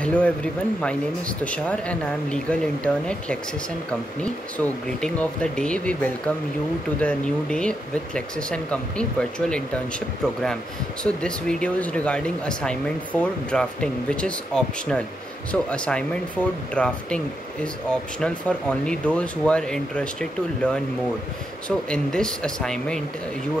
Hello everyone, my name is Tushar and I am legal intern at Lexis and Company. So greeting of the day, we welcome you to the new day with Lexis and Company virtual internship program. So this video is regarding assignment for drafting which is optional. So assignment for drafting is optional for only those who are interested to learn more. So in this assignment uh, you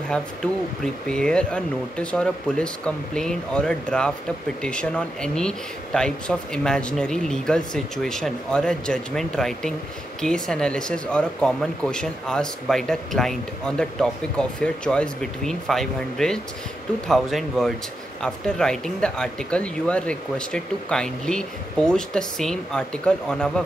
have to prepare a notice or a police complaint or a draft a petition on any types of imaginary legal situation or a judgment writing case analysis or a common question asked by the client on the topic of your choice between 500 to 1000 words after writing the article you are requested to kindly post the same article on our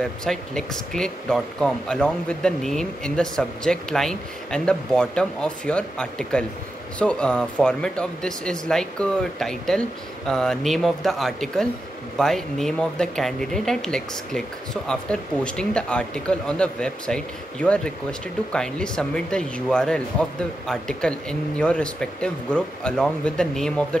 website lexcliq.com along with the name in the subject line and the bottom of your article so uh, format of this is like uh, title uh, name of the article by name of the candidate at LexCliq. So after posting the article on the website, you are requested to kindly submit the URL of the article in your respective group along with the name of the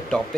topic,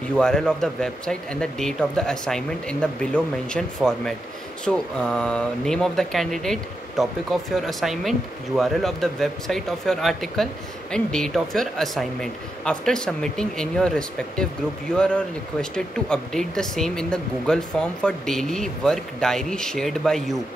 URL of the website and the date of the assignment in the below mentioned format. So uh, name of the candidate, topic of your assignment, URL of the website of your article and date of your assignment. After submitting in your respective group, you are requested to update the same in the Google form for daily work diary shared by you.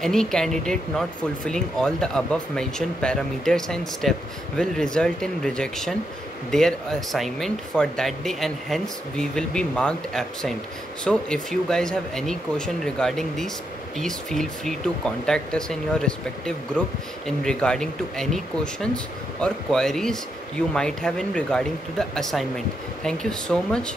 Any candidate not fulfilling all the above mentioned parameters and step will result in rejection their assignment for that day and hence we will be marked absent. So if you guys have any question regarding these please feel free to contact us in your respective group in regarding to any questions or queries you might have in regarding to the assignment. Thank you so much.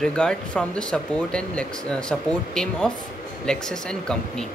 Regard from the support and Lex, uh, support team of lexis and company